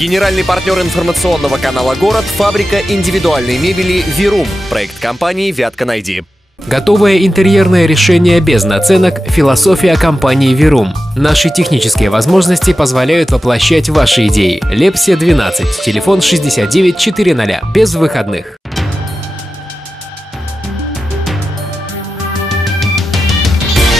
Генеральный партнер информационного канала «Город» — фабрика индивидуальной мебели «Вирум». Проект компании «Вятка найди». Готовое интерьерное решение без наценок – философия компании Virum. Наши технические возможности позволяют воплощать ваши идеи. Лепсия 12, телефон 69 400, без выходных.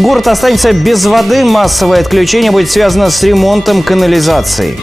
Город останется без воды. Массовое отключение будет связано с ремонтом канализации.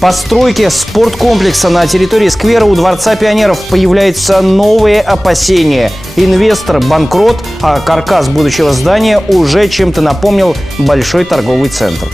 Постройки спорткомплекса на территории сквера у Дворца пионеров появляются новые опасения. Инвестор банкрот, а каркас будущего здания уже чем-то напомнил большой торговый центр.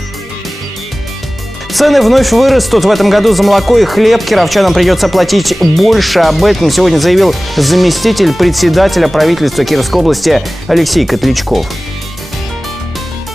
Цены вновь вырастут. В этом году за молоко и хлеб кировчанам придется платить больше. Об этом сегодня заявил заместитель председателя правительства Кировской области Алексей Котлячков.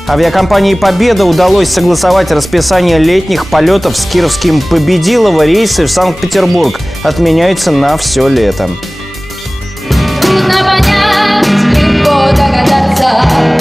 Авиакомпании «Победа» удалось согласовать расписание летних полетов с Кировским Победилово. Рейсы в Санкт-Петербург отменяются на все лето. Трудно понять, легко догадаться.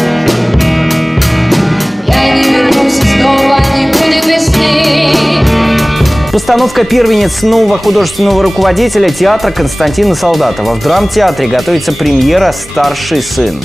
Постановка «Первенец» нового художественного руководителя театра Константина Солдатова. В драмтеатре готовится премьера «Старший сын».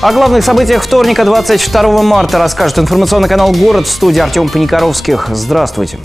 О главных событиях вторника, 22 марта, расскажет информационный канал «Город» в студии Артем Паникаровских. Здравствуйте.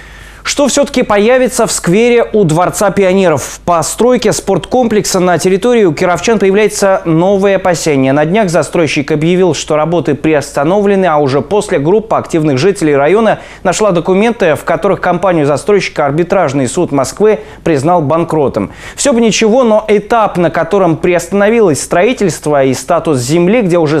Что все-таки появится в сквере у Дворца пионеров? В постройке спорткомплекса на территории у кировчан появляется новое опасение. На днях застройщик объявил, что работы приостановлены, а уже после группа активных жителей района нашла документы, в которых компанию застройщика арбитражный суд Москвы признал банкротом. Все бы ничего, но этап, на котором приостановилось строительство и статус земли, где уже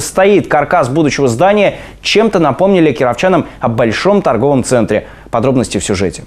стоит каркас будущего здания, чем-то напомнили кировчанам о большом торговом центре – Подробности в сюжете.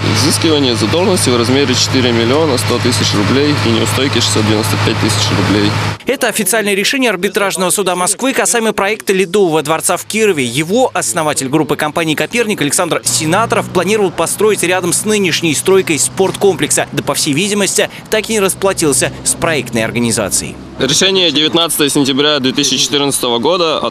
Взыскивание задолженности в размере 4 миллиона 100 тысяч рублей и неустойки 695 тысяч рублей. Это официальное решение арбитражного суда Москвы касаемо проекта Ледового дворца в Кирове. Его основатель группы компании «Коперник» Александр Сенаторов планировал построить рядом с нынешней стройкой спорткомплекса. Да, по всей видимости, так и не расплатился с проектной организацией. Решение 19 сентября 2014 года о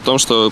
том, что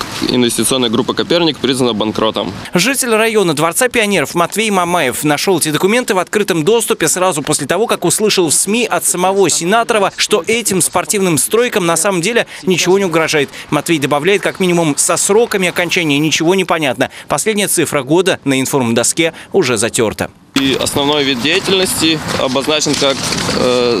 инвестиционная группа «Коперник» признана банкротом. Житель района Дворца пионеров Матвей Мамаев нашел эти документы в открытом доступе сразу после того, как услышал в СМИ от самого Сенаторова, что этим спортивным стройкам на самом деле ничего не угрожает. Матвей добавляет, как минимум со сроками окончания ничего не понятно. Последняя цифра года на информдоске уже затерта. И основной вид деятельности обозначен как э,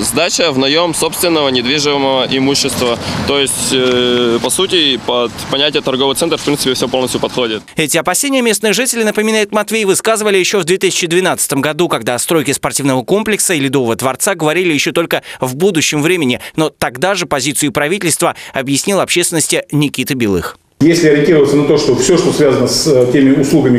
сдача в наем собственного недвижимого имущества. То есть, э, по сути, под понятие торговый центр, в принципе, все полностью подходит. Эти опасения местные жители, напоминает Матвей, высказывали еще в 2012 году, когда о стройке спортивного комплекса и Ледового дворца говорили еще только в будущем времени. Но тогда же позицию правительства объяснил общественности Никита Белых. Если ориентироваться на то, что все, что связано с э, теми услугами,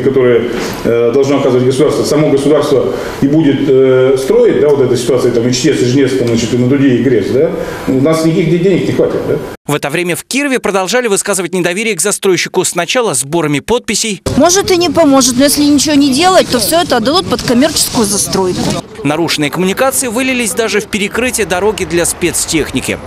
которые э, должно оказывать государство, само государство и будет э, строить, да, вот эта ситуация, там, и чтец, и жнец, там, значит, и на дуде, и грец, да, у нас никаких денег не хватит, да. В это время в Кирове продолжали высказывать недоверие к застройщику сначала сборами подписей. Может и не поможет, но если ничего не делать, то все это отдадут под коммерческую застройку. Нарушенные коммуникации вылились даже в перекрытие дороги для спецтехники.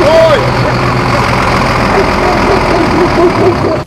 Ой!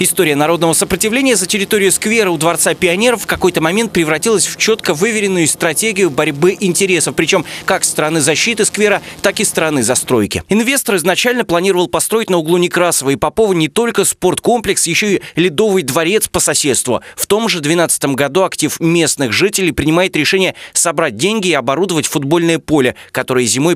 История народного сопротивления за территорию сквера у Дворца пионеров в какой-то момент превратилась в четко выверенную стратегию борьбы интересов, причем как стороны защиты сквера, так и стороны застройки. Инвестор изначально планировал построить на углу Некрасова и Попова не только спорткомплекс, еще и ледовый дворец по соседству. В том же 2012 году актив местных жителей принимает решение собрать деньги и оборудовать футбольное поле, которое зимой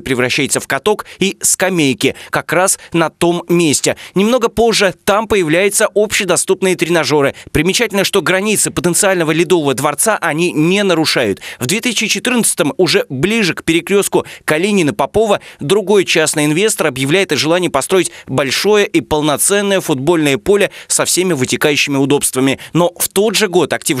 превращается в каток и скамейки, как раз на том месте. Немного позже там появляется общий общедоступные тренажеры. Примечательно, что границы потенциального ледового дворца они не нарушают. В 2014-м уже ближе к перекрестку Калинина-Попова другой частный инвестор объявляет о желании построить большое и полноценное футбольное поле со всеми вытекающими удобствами. Но в тот же год актив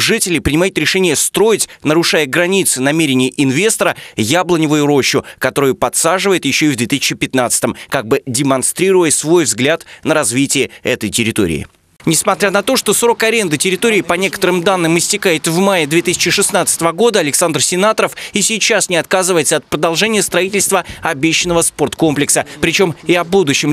жителей принимает решение строить, нарушая границы намерений инвестора, яблоневую рощу, которую подсаживает еще и в 2015-м, как бы демонстрируя свой взгляд на развитие этой территории. Несмотря на то, что срок аренды территории по некоторым данным истекает в мае 2016 года, Александр Сенаторов и сейчас не отказывается от продолжения строительства обещанного спорткомплекса. Причем и о будущем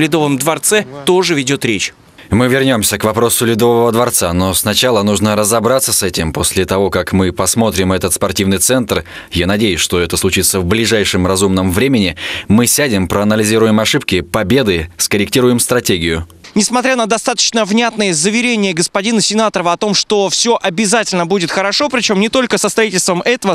Ледовом дворце тоже ведет речь. Мы вернемся к вопросу Ледового дворца, но сначала нужно разобраться с этим. После того, как мы посмотрим этот спортивный центр, я надеюсь, что это случится в ближайшем разумном времени, мы сядем, проанализируем ошибки, победы, скорректируем стратегию. Несмотря на достаточно внятные заверения господина Сенаторова о том, что все обязательно будет хорошо, причем не только со строительством этого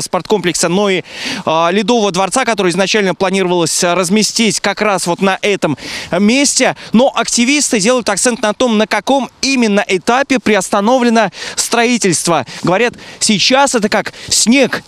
спорткомплекса, но и э, Ледового дворца, который изначально планировалось разместить как раз вот на этом месте. Но активисты делают акцент на том, на каком именно этапе приостановлено строительство. Говорят, сейчас это как снег,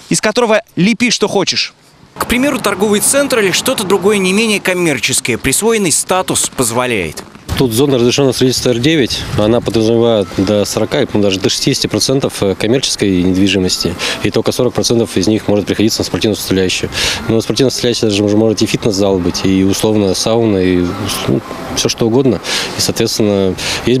из которого лепи что хочешь. К примеру, торговый центр или что-то другое не менее коммерческое. Присвоенный статус позволяет. Тут зона разрешенного строительства R9, она подразумевает до 40, даже до 60% коммерческой недвижимости, и только 40% из них может приходиться на спортивную составляющую. Но спортивная составляющая даже может и фитнес-зал быть, и условно сауна, и ну, все что угодно. И, соответственно, есть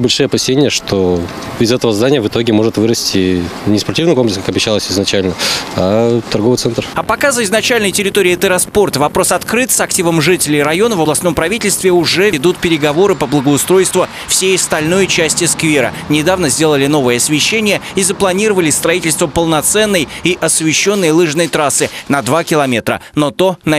большие опасения, что из этого здания в итоге может вырасти не спортивный комплекс, как обещалось изначально, а торговый центр. А пока за изначальной территорией Терраспорт вопрос открыт, с активом жителей района в областном правительстве уже ведут переговоры по благоустройству благоустройству всей стальной части сквера. Недавно сделали новое освещение и запланировали строительство полноценной и освещенной лыжной трассы на 2 километра, но то на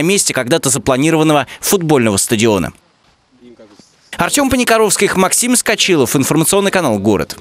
месте когда-то запланированного футбольного стадиона. Артем Паникоровских, Максим Скочилов, информационный канал «Город».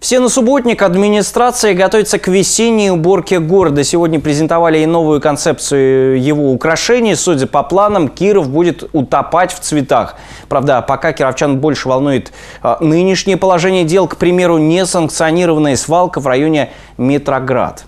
Все на субботник. Администрация готовится к весенней уборке города. Сегодня презентовали и новую концепцию его украшений. Судя по планам, Киров будет утопать в цветах. Правда, пока кировчан больше волнует а, нынешнее положение дел, к примеру, несанкционированная свалка в районе Метроград.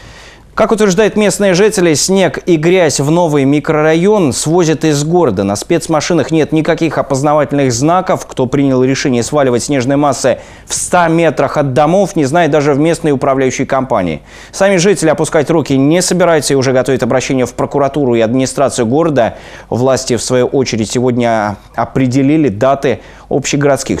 Как утверждают местные жители, снег и грязь в новый микрорайон свозят из города. На спецмашинах нет никаких опознавательных знаков. Кто принял решение сваливать снежные массы в 100 метрах от домов, не знает даже в местной управляющей компании. Сами жители опускать руки не собираются и уже готовят обращение в прокуратуру и администрацию города. Власти, в свою очередь, сегодня определили даты общегородских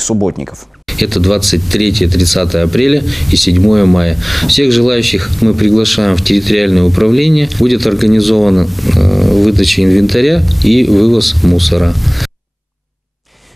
субботников. Это 23-30 апреля и 7 мая. Всех желающих мы приглашаем в территориальное управление. Будет организована э, выдача инвентаря и вывоз мусора.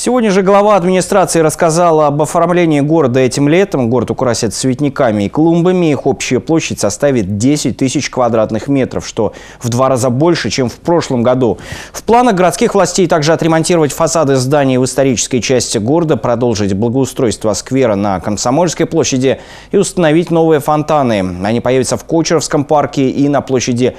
Сегодня же глава администрации рассказала об оформлении города этим летом. Город украсят цветниками и клумбами. Их общая площадь составит 10 тысяч квадратных метров, что в два раза больше, чем в прошлом году. В планах городских властей также отремонтировать фасады зданий в исторической части города, продолжить благоустройство сквера на Комсомольской площади и установить новые фонтаны. Они появятся в Кочеровском парке и на площади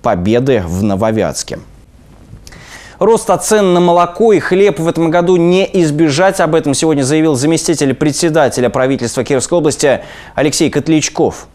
Победы в Нововятске. Роста цен на молоко и хлеб в этом году не избежать. Об этом сегодня заявил заместитель председателя правительства Кировской области Алексей Котлячков.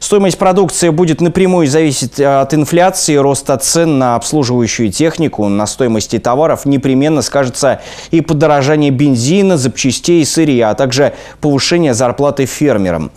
Стоимость продукции будет напрямую зависеть от инфляции, роста цен на обслуживающую технику. На стоимости товаров непременно скажется и подорожание бензина, запчастей и сырья, а также повышение зарплаты фермерам.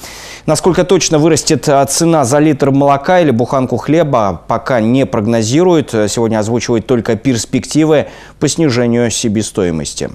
Насколько точно вырастет цена за литр молока или буханку хлеба, пока не прогнозируют. Сегодня озвучивают только перспективы по снижению себестоимости.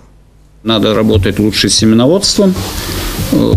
Надо работать лучше с семеноводством.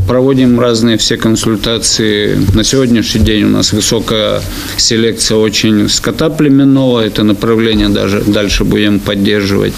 Проводим разные все консультации. На сегодняшний день у нас высокая селекция очень скота племенного. Это направление даже дальше будем поддерживать.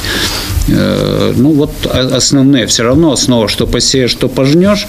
Э, ну вот основные. Все равно основа, что посеешь, что пожнешь.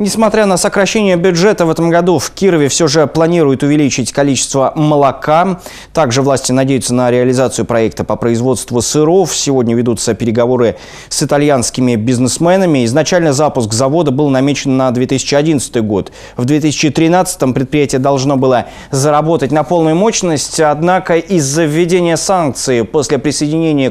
Несмотря на сокращение бюджета в этом году, в Кирове все же планируют увеличить количество молока. Также власти надеются на реализацию проекта по производству сыров. Сегодня ведутся переговоры с итальянскими бизнесменами. Изначально запуск завода был намечен на 2011 год. В 2013 предприятие должно было заработать на полную мощность, однако из-за введения санкций после присоединения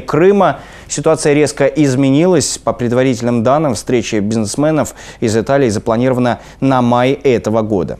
Крыма Ситуация резко изменилась. По предварительным данным, встреча бизнесменов из Италии запланирована на май этого года.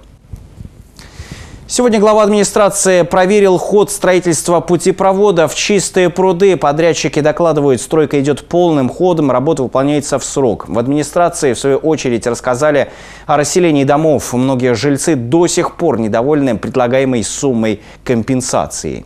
Сегодня глава администрации проверил ход строительства путепровода в чистые пруды. Подрядчики докладывают, стройка идет полным ходом, работа выполняется в срок. В администрации, в свою очередь, рассказали о расселении домов. Многие жильцы до сих пор недовольны предлагаемой суммой компенсации.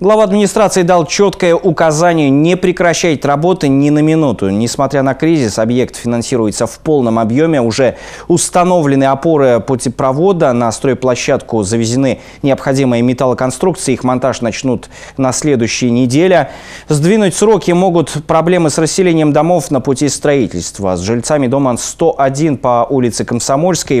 Глава администрации дал четкое указание не прекращать работы ни на минуту. Несмотря на кризис, объект финансируется в полном объеме. Уже установлены опоры путепровода. На стройплощадку завезены необходимые металлоконструкции. Их монтаж начнут на следующей неделе. Сдвинуть сроки могут проблемы с расселением домов на пути строительства. С жильцами дома 101 по улице Комсомольской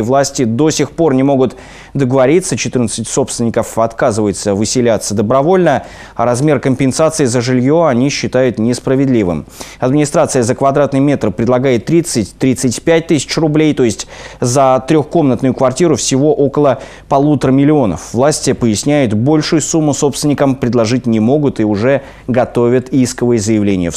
власти до сих пор не могут договориться. 14 собственников отказываются выселяться добровольно а размер компенсации за жилье они считают несправедливым. Администрация за квадратный метр предлагает 30-35 тысяч рублей, то есть за трехкомнатную квартиру всего около полутора миллионов. Власти поясняют, большую сумму собственникам предложить не могут и уже готовят исковые заявления в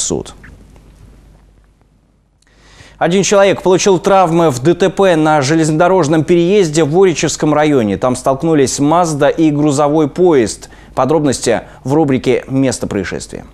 суд. Один человек получил травмы в ДТП на железнодорожном переезде в Воричевском районе. Там столкнулись Мазда и грузовой поезд. Подробности в рубрике «Место происшествия».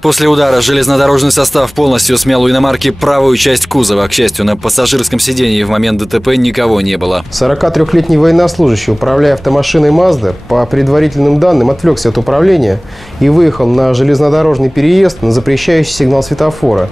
После удара железнодорожный состав полностью смял у иномарки правую часть кузова. К счастью, на пассажирском сидении в момент ДТП никого не было. 43-летний военнослужащий, управляя автомашиной «Мазда», по предварительным данным отвлекся от управления и выехал на железнодорожный переезд на запрещающий сигнал светофора,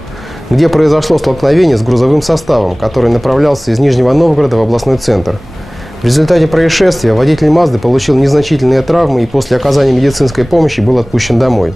где произошло столкновение с грузовым составом, который направлялся из Нижнего Новгорода в областной центр. В результате происшествия водитель Мазды получил незначительные травмы и после оказания медицинской помощи был отпущен домой.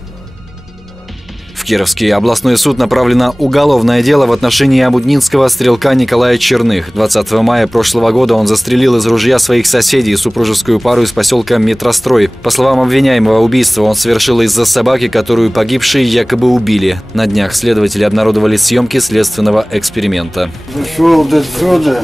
Кировский областной суд направлено уголовное дело в отношении Абуднинского стрелка Николая Черных. 20 мая прошлого года он застрелил из ружья своих соседей супружескую пару из поселка Метрострой. По словам обвиняемого, убийство он совершил из-за собаки, которую погибшие якобы убили. На днях следователи обнародовали съемки следственного эксперимента. Зашел до сюда,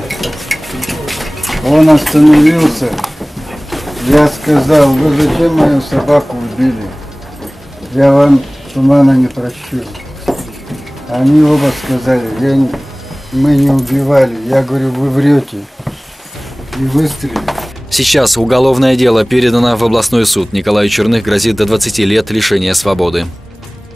он остановился. Я сказал, вы зачем мою собаку убили? Я вам тумана не прощу. Они оба сказали, я не, мы не убивали. Я говорю, вы врете. И выстрелили. Сейчас уголовное дело передано в областной суд. Николаю Черных грозит до 20 лет лишения свободы.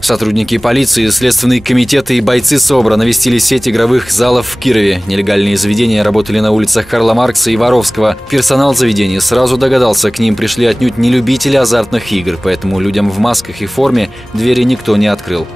Сотрудники полиции, следственные комитеты и бойцы СОБРа навестили сеть игровых залов в Кирове. Нелегальные заведения работали на улицах Карла Маркса и Воровского. Персонал заведений сразу догадался, к ним пришли отнюдь не любители азартных игр, поэтому людям в масках и форме двери никто не открыл.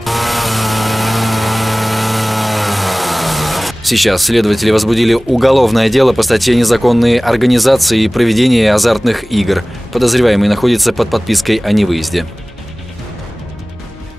Сейчас следователи возбудили уголовное дело по статье «Незаконные организации и проведение азартных игр». Подозреваемый находится под подпиской о невыезде.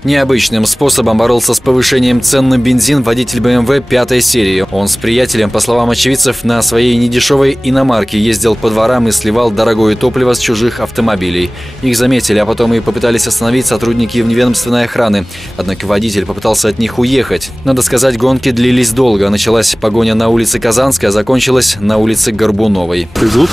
Необычным способом боролся с повышением цен на бензин водитель BMW пятой серии. Он с приятелем, по словам очевидцев, на своей недешевой иномарке ездил по дворам и сливал дорогое топливо с чужих автомобилей. Их заметили, а потом и попытались остановить сотрудники вневедомственной охраны. Однако водитель попытался от них уехать. Надо сказать, гонки длились долго. Началась погоня на улице Казанской, а закончилась на улице Горбуновой. Зовут?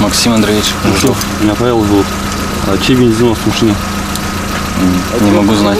Максим Андреевич. Хорошо, меня Павел зовут. А чей бензин у вас в машине? Не могу знать.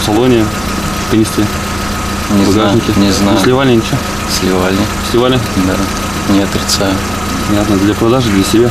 В салоне, в Не в багажнике? знаю, не знаю. Не сливали ничего? Сливали. Сливали? Да. Не отрицаю. Понятно, для продажи, для себя?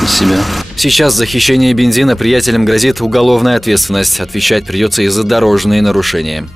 Для себя. Сейчас за хищение бензина приятелям грозит уголовная ответственность. Отвечать придется и за дорожные нарушения.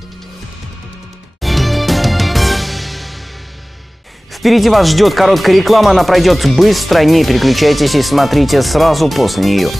Впереди вас ждет короткая реклама, она пройдет быстро, не переключайтесь и смотрите сразу после нее.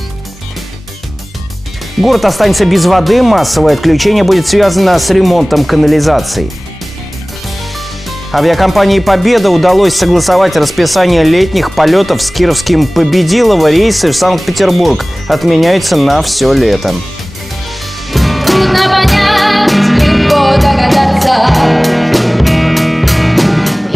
Город останется без воды, массовое отключение будет связано с ремонтом канализации. Авиакомпании «Победа» удалось согласовать расписание летних полетов с Кировским Победилово. Рейсы в Санкт-Петербург отменяются на все лето. Трудно понять, легко догадаться.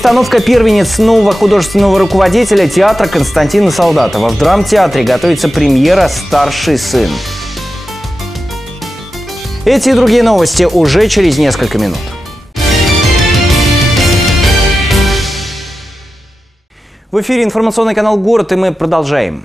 Постановка «Первенец» нового художественного руководителя театра Константина Солдатова. В драмтеатре готовится премьера «Старший сын». Эти и другие новости уже через несколько минут. В эфире информационный канал «Город» и мы продолжаем.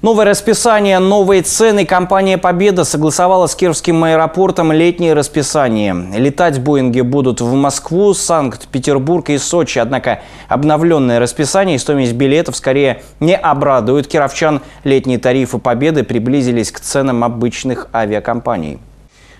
Новое расписание, новые цены. Компания «Победа» согласовала с Кировским аэропортом летнее расписание. Летать Боинги будут в Москву, Санкт-Петербург и Сочи. Однако обновленное расписание и стоимость билетов скорее не обрадуют кировчан. Летние тарифы «Победы» приблизились к ценам обычных авиакомпаний.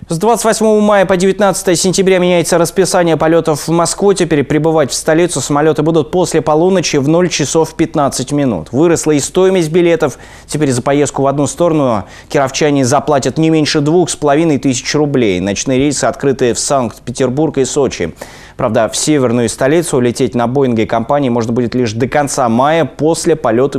С 28 мая по 19 сентября меняется расписание полетов в Москву. Теперь прибывать в столицу самолеты будут после полуночи в 0 часов 15 минут. Выросла и стоимость билетов. Теперь за поездку в одну сторону кировчане заплатят не меньше двух с половиной тысяч рублей. Ночные рейсы открыты в Санкт-Петербург и Сочи. Правда, в северную столицу улететь на Боинге компании можно будет лишь до конца мая. После полеты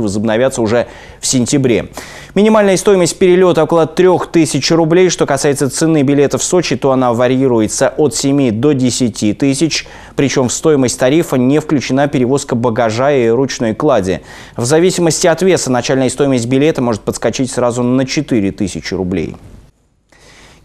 возобновятся уже в сентябре. Минимальная стоимость перелета около 3000 рублей. Что касается цены билетов в Сочи, то она варьируется от 7 до 10 тысяч. Причем в стоимость тарифа не включена перевозка багажа и ручной клади. В зависимости от веса начальная стоимость билета может подскочить сразу на 4000 рублей.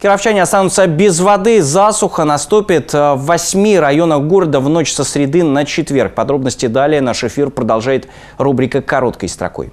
Кировчане останутся без воды. Засуха наступит в восьми районах города в ночь со среды на четверг. Подробности далее. Наш эфир продолжает рубрика «Короткой строкой».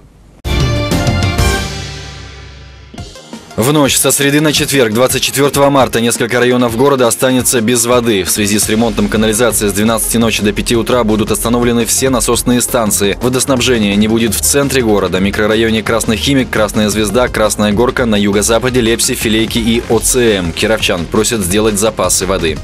В ночь со среды на четверг, 24 марта, несколько районов города останется без воды. В связи с ремонтом канализации с 12 ночи до 5 утра будут остановлены все насосные станции. Водоснабжения не будет в центре города, микрорайоне Красный Химик, Красная Звезда, Красная Горка, на юго-западе Лепси, Филейки и ОЦМ. Кировчан просят сделать запасы воды.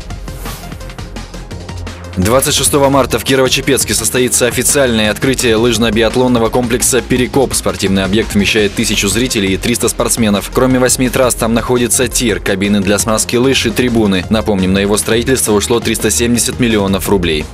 26 марта в Кирово-Чепецке состоится официальное открытие лыжно-биатлонного комплекса «Перекоп». Спортивный объект вмещает тысячу зрителей и 300 спортсменов. Кроме восьми трасс там находится тир, кабины для смазки лыж и трибуны. Напомним, на его строительство ушло 370 миллионов рублей.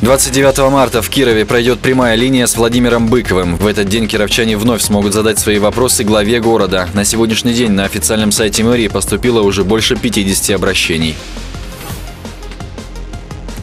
29 марта в Кирове пройдет прямая линия с Владимиром Быковым. В этот день кировчане вновь смогут задать свои вопросы главе города. На сегодняшний день на официальном сайте мэрии поступило уже больше 50 обращений.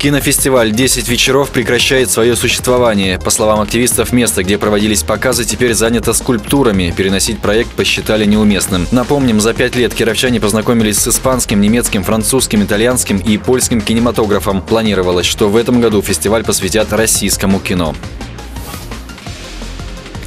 Кинофестиваль «10 вечеров» прекращает свое существование. По словам активистов, место, где проводились показы, теперь занято скульптурами. Переносить проект посчитали неуместным. Напомним, за пять лет кировчане познакомились с испанским, немецким, французским, итальянским и польским кинематографом. Планировалось, что в этом году фестиваль посвятят российскому кино.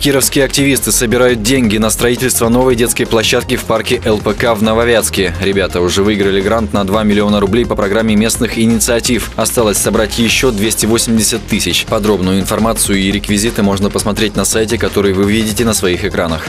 Кировские активисты собирают деньги на строительство новой детской площадки в парке ЛПК в Нововятске. Ребята уже выиграли грант на 2 миллиона рублей по программе местных инициатив. Осталось собрать еще 280 тысяч. Подробную информацию и реквизиты можно посмотреть на сайте, который вы видите на своих экранах.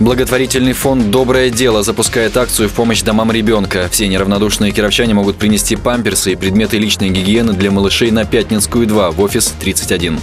Благотворительный фонд «Доброе дело» запускает акцию в помощь домам ребенка. Все неравнодушные кировчане могут принести памперсы и предметы личной гигиены для малышей на Пятницкую 2 в офис 31.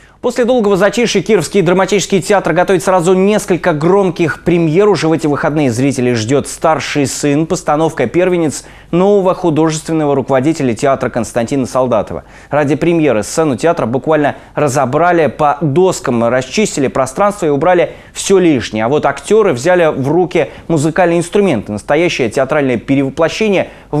После долгого затишья Кировский драматический театр готовит сразу несколько громких премьер. Уже в эти выходные зрителей ждет «Старший сын», постановка «Первенец» нового художественного руководителя театра Константина Солдатова. Ради премьеры сцену театра буквально разобрали по доскам, расчистили пространство и убрали все лишнее. А вот актеры взяли в руки музыкальные инструменты. Настоящее театральное перевоплощение в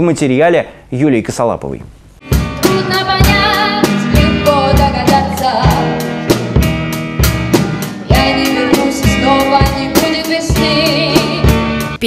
материале Юлии Косолаповой. Трудно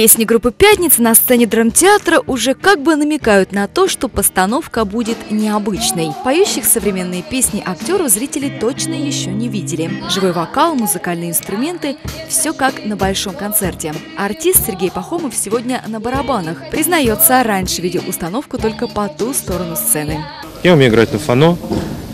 Песни группы «Пятница» на сцене драмтеатра уже как бы намекают на то, что постановка будет необычной. Поющих современные песни актеров зрители точно еще не видели. Живой вокал, музыкальные инструменты – все как на большом концерте. Артист Сергей Пахомов сегодня на барабанах. Признается, раньше видел установку только по ту сторону сцены. Я умею играть на фано,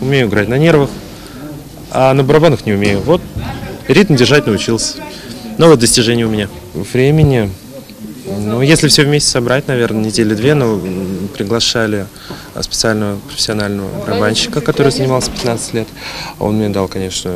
умею играть на нервах, а на барабанах не умею. Вот ритм держать научился. Новое достижение у меня. Времени, ну, если все вместе собрать, наверное, недели две, но м, приглашали а, специального профессионального барабанщика, который занимался 15 лет. Он мне дал, конечно,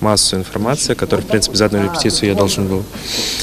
массу информации, которую, в принципе, за одну репетицию я должен был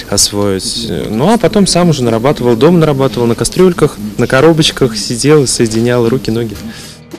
освоить. Ну, а потом сам уже нарабатывал, дома нарабатывал на кастрюльках, на коробочках, сидел, соединял руки, ноги.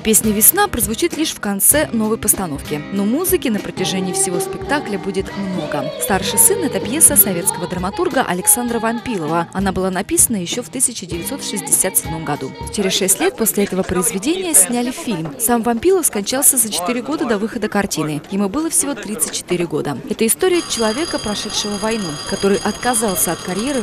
Песня «Весна» прозвучит лишь в конце новой постановки. Но музыки на протяжении всего спектакля будет много. «Старший сын» – это пьеса советского драматурга Александра Вампилова. Она была написана еще в 1967 году. Через шесть лет после этого произведения сняли фильм. Сам Вампилов скончался за 4 года до выхода картины. Ему было всего 34 года. Это история человека, прошедшего войну, который отказался от карьеры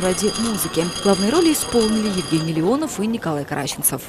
ради музыки. Главные роли исполнили Евгений Леонов и Николай Караченцев.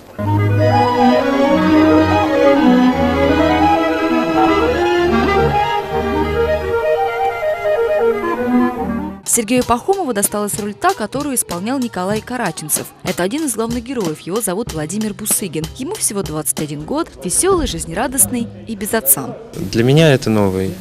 Сергею Пахомову досталась роль та, которую исполнял Николай Караченцев. Это один из главных героев, его зовут Владимир Бусыгин. Ему всего 21 год, веселый, жизнерадостный и без отца. Для меня это новый,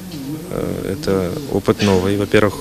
э, это опыт новый. Во-первых,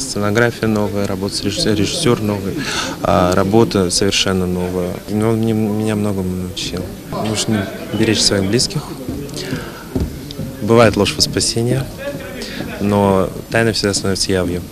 сценография новая, работа с режиссер, режиссер новый, а работа совершенно новая. Но он мне- меня многому научил. Нужно беречь своих близких. Бывает ложь во спасение, но тайна всегда становится явью.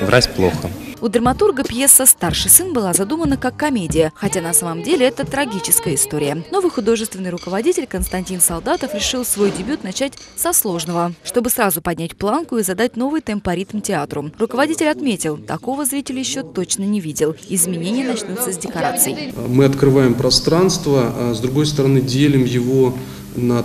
Врать плохо. У драматурга пьеса «Старший сын» была задумана как комедия, хотя на самом деле это трагическая история. Новый художественный руководитель Константин Солдатов решил свой дебют начать со сложного, чтобы сразу поднять планку и задать новый темпоритм театру. Руководитель отметил, такого зритель еще точно не видел. Изменения начнутся с декораций. Мы открываем пространство, а с другой стороны делим его на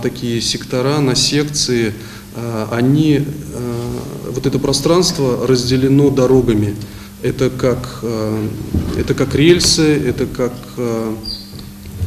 такие сектора, на секции. А, Они, а, вот это пространство разделено дорогами. Это как, а, это как рельсы, это как а,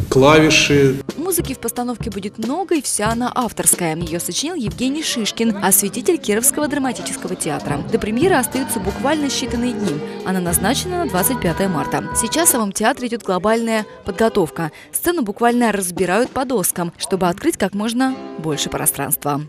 клавиши. Музыки в постановке будет много, и вся она авторская. Ее сочинил Евгений Шишкин, осветитель Кировского драматического театра. До премьеры остаются буквально считанные дни. Она назначена на 25 марта. Сейчас в самом театре идет глобальная подготовка. Сцену буквально разбирают по доскам, чтобы открыть как можно больше пространства.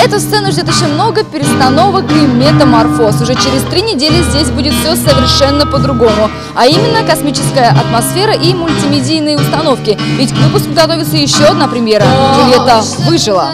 Эту сцену ждет еще много перестановок и метаморфоз. Уже через три недели здесь будет все совершенно по-другому. А именно космическая атмосфера и мультимедийные установки. Ведь к выпуску готовится еще одна премьера. Джульетта выжила.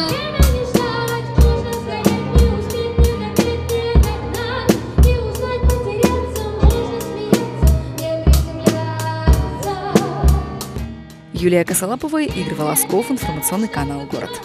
Юлия Косолапова, Игорь Волосков, информационный канал «Город».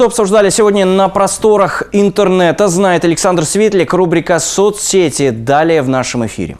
Что обсуждали сегодня на просторах интернета, знает Александр Светлик. Рубрика «Соцсети» далее в нашем эфире.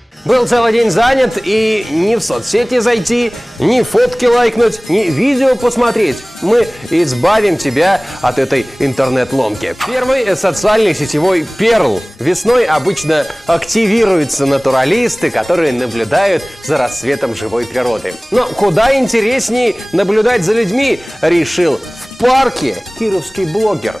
Был целый день занят и ни в соцсети зайти, ни фотки лайкнуть, ни видео посмотреть. Мы избавим тебя от этой интернет-ломки. Первый социальный сетевой перл. Весной обычно активируются натуралисты, которые наблюдают за рассветом живой природы. Но куда интереснее наблюдать за людьми, решил в парке кировский блогер.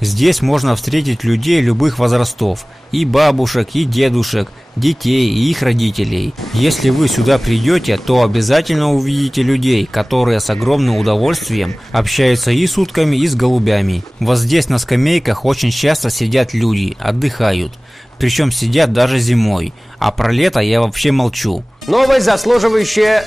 Здесь можно встретить людей любых возрастов, и бабушек, и дедушек, детей и их родителей. Если вы сюда придете, то обязательно увидите людей, которые с огромным удовольствием общаются и с утками, и с голубями. Вот здесь на скамейках очень часто сидят люди, отдыхают. Причем сидят даже зимой. А про лето я вообще молчу. Новость, заслуживающая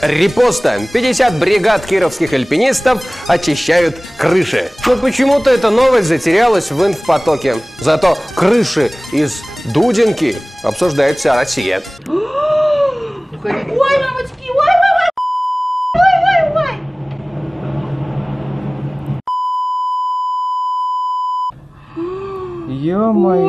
репоста. 50 бригад кировских альпинистов очищают крыши. Но почему-то эта новость затерялась в инфпотоке. Зато крыши из Дудинки обсуждает вся Россия. Ой, мамочки, ой, ой, ой, ой, ой, ой.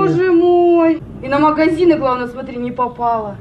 Боже мой! И на магазины, главное, смотри, не попало.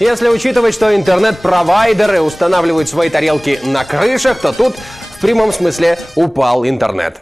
Если учитывать, что интернет-провайдеры устанавливают свои тарелки на крышах, то тут в прямом смысле упал интернет.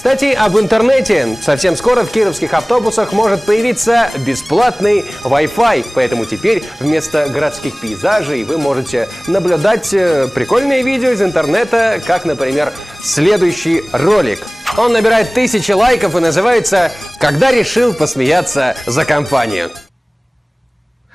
Кстати, об интернете. Совсем скоро в кировских автобусах может появиться бесплатный Wi-Fi, поэтому теперь вместо городских пейзажей вы можете наблюдать э, прикольные видео из интернета, как, например, следующий ролик. Он набирает тысячи лайков и называется «Когда решил посмеяться за компанию».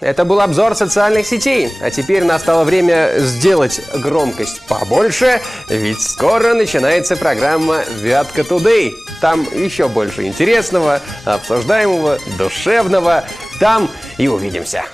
Это был обзор социальных сетей. А теперь настало время сделать громкость побольше, ведь скоро начинается программа «Вятка Тудей». Там еще больше интересного, обсуждаемого, душевного. Там и увидимся.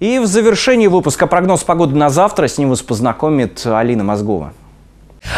И в завершении выпуска прогноз погоды на завтра. С ним вас познакомит Алина Мозгова.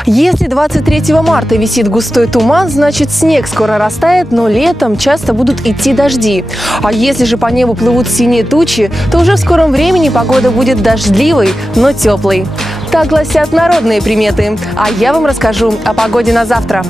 Если 23 марта висит густой туман, значит снег скоро растает, но летом часто будут идти дожди. А если же по небу плывут синие тучи, то уже в скором времени погода будет дождливой, но теплой. Так гласят народные приметы. А я вам расскажу о погоде на завтра.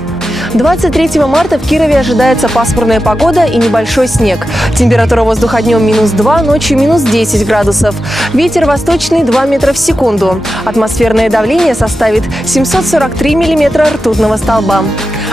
23 марта в Кирове ожидается пасмурная погода и небольшой снег. Температура воздуха днем минус 2, ночью минус 10 градусов. Ветер восточный 2 метра в секунду. Атмосферное давление составит 743 миллиметра ртутного столба.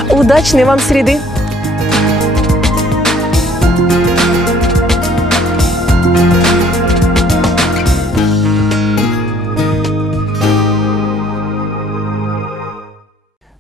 Удачной вам среды!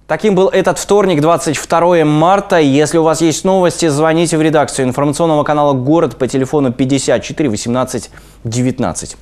Таким был этот вторник, 22 марта. Если у вас есть новости, звоните в редакцию информационного канала «Город» по телефону 54 18 19.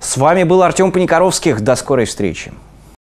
С вами был Артем Паникоровских. До скорой встречи.